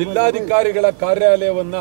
ಜಿಲ್ಲಾಧಿಕಾರಿಗಳ ಕಾರ್ಯಾಲಯವನ್ನ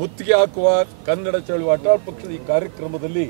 ಮುತ್ತಿಗೆ ಹಾಕುವ ಕನ್ನಡ ಚಳುವ ಅಟಲ್ ಪಕ್ಷದ ಈ ಕಾರ್ಯಕ್ರಮದಲ್ಲಿ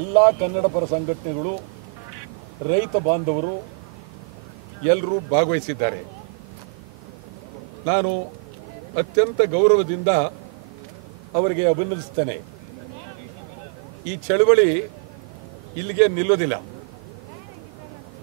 ಎಲ್ಲ ಕನ್ನಡ ಪರ ಸಂಘಟನೆಗಳು, ರೈತ ಬಾಂಧವರು ಎಲ್ಲರೂ ಭಾಗವಹಿಸಿದ್ದಾರೆ. ನಾನು ಅತ್ಯಂತ ಗೌರವದಿಂದ ಅವರಿಗೆ ಅಭಿನಂದಿಸ್ತೇನೆ. ಈ ಚಳುವಳಿ ಇಲ್ಲಿಗೆ ನಿಲ್ಲೋದಿಲ್ಲ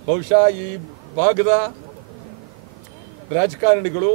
ಬಹುಶಃ ಈ ಭಾಗದ ರಾಜಕಾರಣಿಗಳು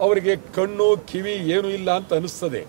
ಅವರಿಗೆ ಕಣ್ಣು, ಕಿವಿ ಏನೂ ಇಲ್ಲ ಅಂತ ಅನ್ನಿಸ್ತದೆ.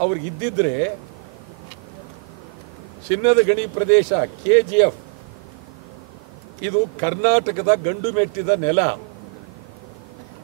ಅವ್ರಿಗೆ ಇದ್ದಿದ್ರೆ ಚಿನ್ನದ ಗಣಿ ಪ್ರದೇಶ, ಕೆ ಜಿ ಎಫ್, ಇದು ಕರ್ನಾಟಕದ ಗಂಡು ಮೆಟ್ಟಿದ ನೆಲ.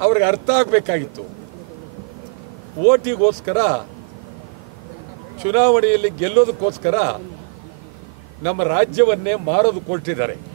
ಅವ್ರಿಗೆ ಅರ್ಥ ಆಗಬೇಕಾಗಿತ್ತು. ಓಟಿಗೋಸ್ಕರ, ಚುನಾವಣೆಯಲ್ಲಿ ಗೆಲ್ಲೋದಕ್ಕೋಸ್ಕರ ನಮ್ಮ ರಾಜ್ಯವನ್ನೇ ಮಾರೋದು ಕೊಟ್ಟಿದ್ದಾರೆ.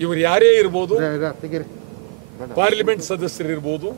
ಇವರು ಯಾರೇ ಇರ್ಬೋದು ಪಾರ್ಲಿಮೆಂಟ್ ಸದಸ್ಯರಿರ್ಬೋದು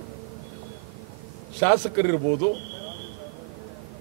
ಶಾಸಕರಿರ್ಬೋದು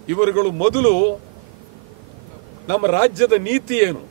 ಇವರುಗಳು ಮೊದಲು ನಮ್ಮ ರಾಜ್ಯದ ನೀತಿ ಏನು?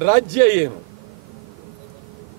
ರಾಜ್ಯ ಏನು?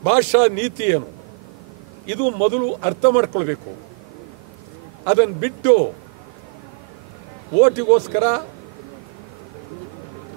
ಭಾಷಾ ನೀತಿ ಏನು? ಇದು ಮೊದಲು ಅರ್ಥ ಮಾಡ್ಕೊಳ್ಬೇಕು. ಅದನ್ನು ಬಿಟ್ಟು ಓಟಿಗೋಸ್ಕರ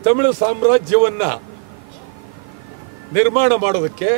ತಮಿಳು ಸಾಮ್ರಾಜ್ಯವನ್ನ ನಿರ್ಮಾಣ ಮಾಡೋದಕ್ಕೆ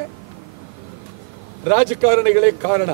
ರಾಜಕಾರಣಿಗಳೇ ಕಾರಣ.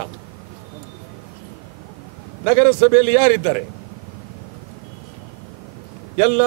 ನಗರಸಭೆಯಲ್ಲಿ ಯಾರಿದ್ದಾರೆ? ಎಲ್ಲ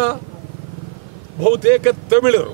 ಬಹುತೇಕ ತಮಿಳರು.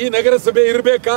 ಈ ನಗರಸಭೆ ಇರಬೇಕಾ?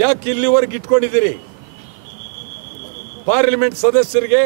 ಯಾಕೆ ಇಲ್ಲಿವರೆಗೆ ಇಟ್ಕೊಂಡಿದ್ದೀರಿ? ಪಾರ್ಲಿಮೆಂಟ್ ಸದಸ್ಯರಿಗೆ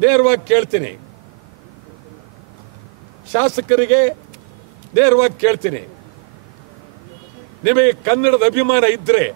ನೇರವಾಗಿ ಕೇಳ್ತೀನಿ. ಶಾಸಕರಿಗೆ ನೇರವಾಗಿ ಕೇಳ್ತೀನಿ. ನಿಮಗೆ ಕನ್ನಡದ ಅಭಿಮಾನ ಇದ್ರೆ,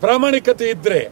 ಪ್ರಾಮಾಣಿಕತೆ ಇದ್ರೆ,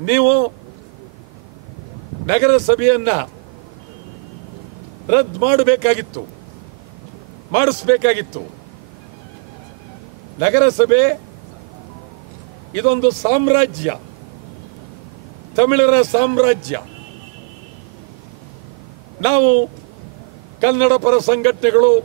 ನೀವು ನಗರಸಭೆಯನ್ನ ರದ್ದು ಮಾಡಬೇಕಾಗಿತ್ತು, ಮಾಡಿಸ್ಬೇಕಾಗಿತ್ತು. ನಗರಸಭೆ ಇದೊಂದು ಸಾಮ್ರಾಜ್ಯ, ತಮಿಳರ ಸಾಮ್ರಾಜ್ಯ. ನಾವು ಕನ್ನಡ ಪರ ಸಂಘಟನೆಗಳು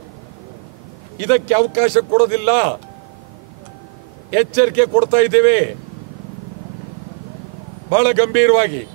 ಇದಕ್ಕೆ ಅವಕಾಶ ಕೊಡೋದಿಲ್ಲ. ಎಚ್ಚರಿಕೆ ಕೊಡ್ತಾ ಇದ್ದೇವೆ. ಬಹಳ ಗಂಭೀರವಾಗಿ.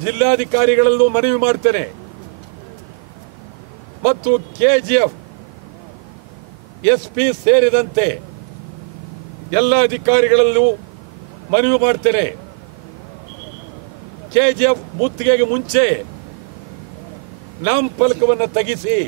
ಜಿಲ್ಲಾಧಿಕಾರಿಗಳಲ್ಲೂ ಮನವಿ ಮಾಡ್ತೇನೆ. ಮತ್ತು ಕೆಜಿಎಫ್ ಎಸ್ ಪಿ ಸೇರಿದಂತೆ ಎಲ್ಲ ಅಧಿಕಾರಿಗಳಲ್ಲೂ ಮನವಿ ಮಾಡ್ತೇನೆ. ಕೆಜಿಎಫ್ ಮುತ್ತಿಗೆಗೆ ಮುಂಚೆ ನಾಮಫಲಕವನ್ನು ತೆಗಿಸಿ.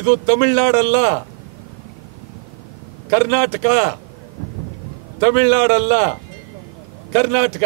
ಇದು ತಮಿಳ್ನಾಡಲ್ಲ, ಕರ್ನಾಟಕ. ತಮಿಳ್ನಾಡಲ್ಲ, ಕರ್ನಾಟಕ.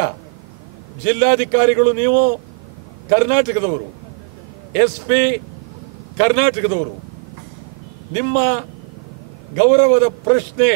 ಜಿಲ್ಲಾಧಿಕಾರಿಗಳು ನೀವು ಕರ್ನಾಟಕದವರು. ಎಸ್ ಪಿ ಕರ್ನಾಟಕದವರು. ನಿಮ್ಮ ಗೌರವದ ಪ್ರಶ್ನೆ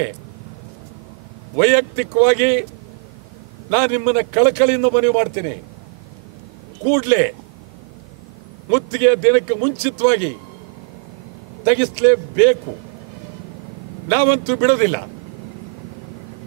ವೈಯಕ್ತಿಕವಾಗಿ ನಾನು ನಿಮ್ಮನ್ನು ಕಳಕಳಿಯಿಂದ ಮನವಿ ಮಾಡ್ತೀನಿ. ಕೂಡಲೇ ಮುತ್ತಿಗೆ ದಿನಕ್ಕೆ ಮುಂಚಿತವಾಗಿ ತೆಗಿಸಲೇಬೇಕು. ನಾವಂತೂ ಬಿಡೋದಿಲ್ಲ.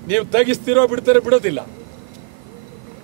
ನೀವು ತೆಗಿಸ್ತಿರೋ ಬಿಡ್ತಾರೆ ಬಿಡೋದಿಲ್ಲ.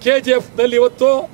ಕೆ ಜಿ ಎಫ್ನಲ್ಲಿ ಇವತ್ತು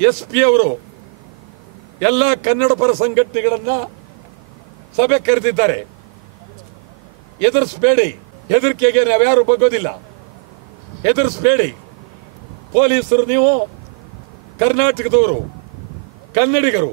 ಎಸ್ ಪಿ ಅವರು ಎಲ್ಲ ಕನ್ನಡ ಪರ ಸಂಘಟನೆಗಳನ್ನ ಸಭೆ ಕರೆದಿದ್ದಾರೆ. ಎದುರಿಸಬೇಡಿ. ಹೆದರಿಕೆಗೆ ನಾವ್ಯಾರು ಬಗ್ಗೋದಿಲ್ಲ. ಎದುರಿಸಬೇಡಿ ಪೊಲೀಸರು ನೀವು ಕರ್ನಾಟಕದವರು. ಕನ್ನಡಿಗರು.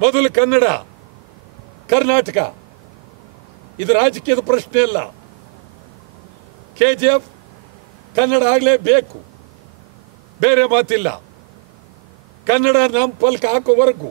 ಮೊದಲು ಕನ್ನಡ, ಕರ್ನಾಟಕ. ಇದು ರಾಜಕೀಯದ ಪ್ರಶ್ನೆ ಅಲ್ಲ. ಕೆ ಜಿ ಎಫ್ ಕನ್ನಡ ಆಗಲೇಬೇಕು. ಬೇರೆ ಮಾತಿಲ್ಲ. ಕನ್ನಡ ನಾಮಫಲಕ ಹಾಕೋವರೆಗೂ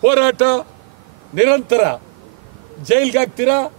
ಹೋರಾಟ ನಿರಂತರ. ಜೈಲ್ಗೆ ಹಾಕ್ತೀರಾ?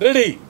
ರೆಡಿ.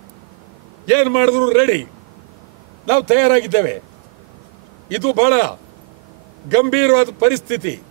ಏನು ಮಾಡಿದ್ರು ರೆಡಿ. ನಾವು ತಯಾರಾಗಿದ್ದೇವೆ. ಇದು ಬಹಳ ಗಂಭೀರವಾದ ಪರಿಸ್ಥಿತಿ.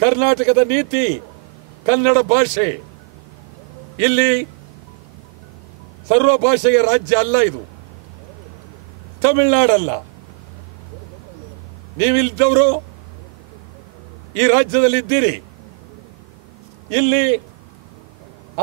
ಕರ್ನಾಟಕದ ನೀತಿ, ಕನ್ನಡ ಭಾಷೆ. ಇಲ್ಲಿ ಸರ್ವ ಭಾಷೆಯ ರಾಜ್ಯ ಅಲ್ಲ ಇದು. ತಮಿಳ್ನಾಡಲ್ಲ. ನೀವಿಲ್ದವರು ಈ ರಾಜ್ಯದಲ್ಲಿ ಇದ್ದೀರಿ ಇಲ್ಲಿ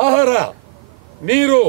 ಆಹಾರ, ನೀರು,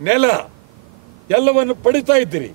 ನೆಲ ಎಲ್ಲವನ್ನು ಪಡಿತಾ ಇದ್ದೀರಿ.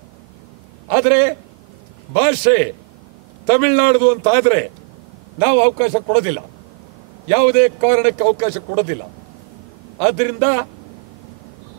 ಆದರೆ ಭಾಷೆ ತಮಿಳ್ನಾಡು ಅಂತ ಆದರೆ ನಾವು ಅವಕಾಶ ಕೊಡೋದಿಲ್ಲ. ಯಾವುದೇ ಕಾರಣಕ್ಕೆ ಅವಕಾಶ ಕೊಡೋದಿಲ್ಲ. ಆದ್ದರಿಂದ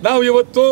ನಾವು ಇವತ್ತು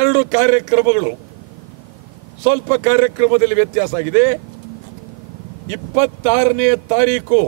ಎರಡು ಕಾರ್ಯಕ್ರಮಗಳು, ಸ್ವಲ್ಪ ಕಾರ್ಯಕ್ರಮದಲ್ಲಿ ವ್ಯತ್ಯಾಸ ಆಗಿದೆ. ಇಪ್ಪತ್ತಾರನೇ ತಾರೀಕು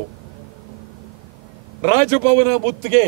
ರಾಜಭವನ ಮುತ್ತಿಗೆ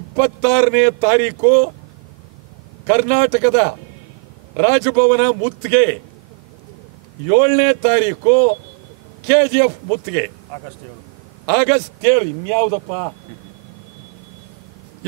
ಇಪ್ಪತ್ತಾರನೇ ತಾರೀಕು ಕರ್ನಾಟಕದ ರಾಜಭವನ ಮುತ್ತಿಗೆ ಏಳನೇ ತಾರೀಕು ಕೆ ಜಿ ಎಫ್ ಮುತ್ತಿಗೆ. ಆಗಸ್ಟ್ ಏಳು ಇನ್ಯಾವುದಪ್ಪ?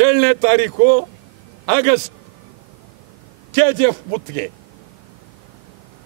ಏಳನೇ ತಾರೀಕು ಆಗಸ್ಟ್ ಕೆ ಜಿ ಎಫ್ ಮುತ್ತಿಗೆ.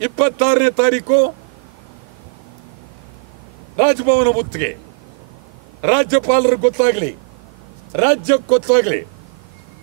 ಇಪ್ಪತ್ತಾರನೇ ತಾರೀಕು ರಾಜಭವನ ಮುತ್ತಿಗೆ. ರಾಜ್ಯಪಾಲರಿಗೆ ಗೊತ್ತಾಗಲಿ ರಾಜ್ಯಕ್ಕೆ ಗೊತ್ತಾಗಲಿ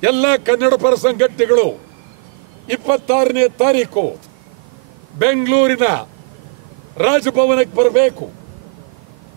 ಎಲ್ಲ ಕನ್ನಡ ಪರ ಸಂಘಟನೆಗಳು ಇಪ್ಪತ್ತಾರನೇ ತಾರೀಕು ಬೆಂಗಳೂರಿನ ರಾಜಭವನಕ್ಕೆ ಬರಬೇಕು.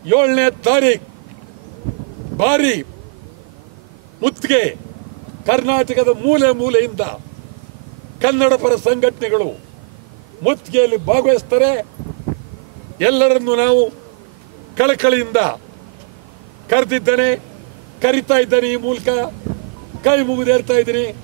ಏಳನೇ ತಾರೀಕು ಭಾರಿ ಮುತ್ತಿಗೆ ಕರ್ನಾಟಕದ ಮೂಲೆ ಮೂಲೆಯಿಂದ ಕನ್ನಡ ಪರ ಸಂಘಟನೆಗಳು ಮುತ್ತಿಗೆಯಲ್ಲಿ ಭಾಗವಹಿಸ್ತಾರೆ. ಎಲ್ಲರನ್ನು ನಾವು ಕಳಕಳಿಯಿಂದ ಕರೆದಿದ್ದೇನೆ, ಕರಿತಾ ಇದ್ದೇನೆ ಈ ಮೂಲಕ, ಕೈ ಮುಗಿದೇರ್ತಾ ಇದ್ದೀನಿ.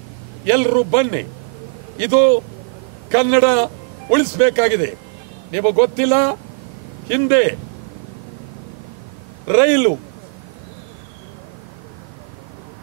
ಎಲ್ಲರೂ ಬನ್ನಿ. ಇದು ಕನ್ನಡ ಉಳಿಸಬೇಕಾಗಿದೆ. ನಿಮಗೆ ಗೊತ್ತಿಲ್ಲ? ಹಿಂದೆ. ರೈಲು.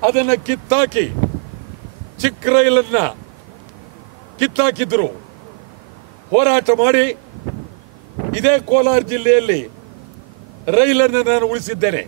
ಅದನ್ನ ಕಿತ್ತಾಕಿ, ಚಿಕ್ಕ ರೈಲನ್ನ ಕಿತ್ತಾಕಿದ್ರು. ಹೋರಾಟ ಮಾಡಿ, ಇದೇ ಕೋಲಾರ ಜಿಲ್ಲೆಯಲ್ಲಿ ರೈಲನ್ನು ನಾನು ಉಳಿಸಿದ್ದೇನೆ.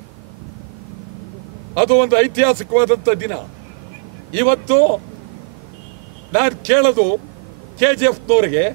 ಅದು ಒಂದು ಐತಿಹಾಸಿಕವಾದಂಥ ದಿನ. ಇವತ್ತು ನಾನು ಕೇಳೋದು ಕೆ ಜಿ ಎಫ್ನವ್ರಿಗೆ.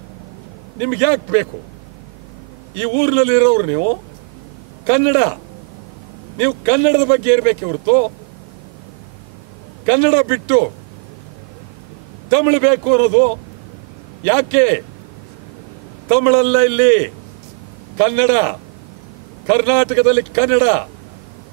ನಿಮ್ಗೆ ಯಾಕೆ ಬೇಕು? ಈ ಊರಿನಲ್ಲಿ ಇರೋರು ನೀವು? ಕನ್ನಡ. ನೀವು ಕನ್ನಡದ ಬಗ್ಗೆ ಇರಬೇಕು ಹೊರತು? ಕನ್ನಡ ಬಿಟ್ಟು ತಮಿಳು ಬೇಕು ಅನ್ನೋದು ಯಾಕೆ? ತಮಿಳಲ್ಲ ಇಲ್ಲಿ. ಕನ್ನಡ. ಕರ್ನಾಟಕದಲ್ಲಿ ಕನ್ನಡ.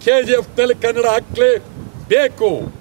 ಕೆ ಜಿ ಎಫ್ನಲ್ಲಿ ಕನ್ನಡ ಹಾಕ್ಲೇ ಬೇಕು.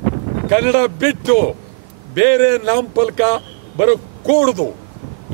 ಕನ್ನಡ ಬಿಟ್ಟು ಬೇರೆ ನಾಮಫಲಕ ಬರಕೂಡದು.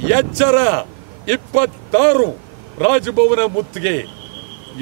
ಎಚ್ಚರ. ಇಪ್ಪತ್ತಾರು. ರಾಜಭವನ ಮುತ್ತಿಗೆ.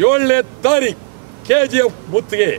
ಏಳನೇ ತಾರೀಕು ಕೆ ಜಿ ಎಫ್ ಮುತ್ತಿಗೆ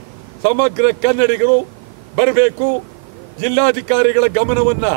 ಸಮಗ್ರ ಕನ್ನಡಿಗರು ಬರಬೇಕು. ಜಿಲ್ಲಾಧಿಕಾರಿಗಳ ಗಮನವನ್ನು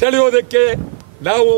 ಸೆಳೆಯೋದಕ್ಕೆ ನಾವು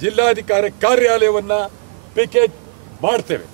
ಜಿಲ್ಲಾಧಿಕಾರಿ ಕಾರ್ಯಾಲಯವನ್ನು ಪಿಕೆಟ್ ಮಾಡ್ತೇವೆ.